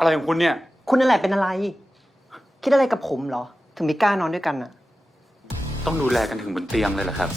อะไรของคุณเนี่ย คุณนั่นแหละเป็นอะไร คิดอะไรกับผมเหรอ ถึงไม่กล้านอนด้วยกันอะต้องดูแลกันถึงบนเตียงเลยเหรอครับ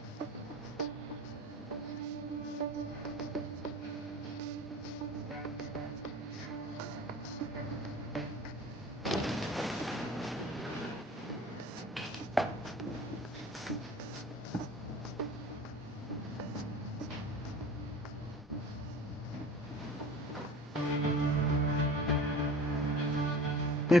นี่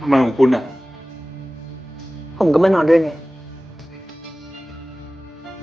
ทำไมของคุณอะ ผมก็มานอนด้วยไง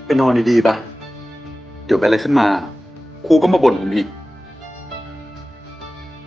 ไปนอนดีๆปะเดี๋ยวไปนอะไรขึ้นมา ครูก็มาบ่นผมอีก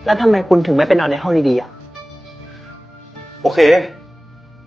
แล้วทำไมคุณถึงไม่ไปนอนในห้องดีๆอะโอเค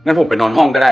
งั้นผมไปนอนห้องก็ได้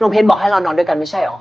น้องเพชรบอกให้เรานอนด้วยกันไม่ใช่หรอ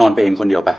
นอนไปเองคนเดียวไป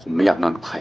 ผมไม่อยากนอนกับใคร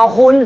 เอาคุณ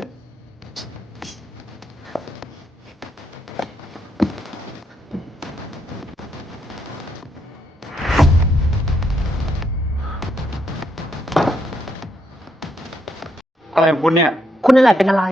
อะไรของคุณเนี่ย คุณนั่นแหละเป็นอะไร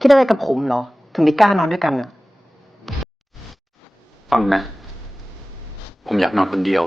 คิดอะไรกับผมเหรอ ถึงไม่กล้านอนด้วยกันอะฟังนะ ผมอยากนอนคนเดียว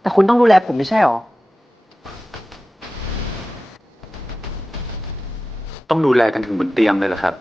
แต่คุณต้องดูแลผมไม่ใช่หรอ ต้องดูแลกันถึงบนเตียงเลยเหรอครับ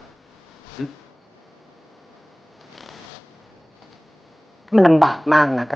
มันลำบากมากนะก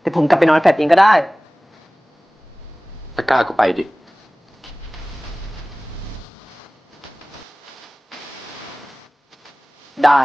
แต่ผมกลับไปนอนแฟลตเองก็ได้ ถ้ากล้าก็ไปดิ ได้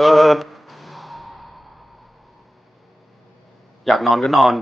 ออ อยากนอนก็นอน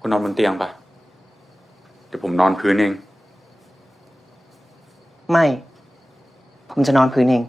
คุณนอนบนเตียงปะเดี๋ยวผมนอนพื้นเอง ไม่ ผมจะนอนพื้นเอง